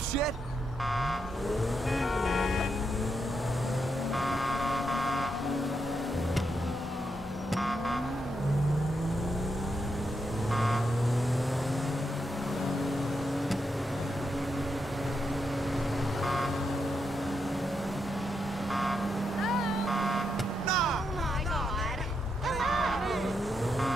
shit?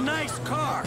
nice car.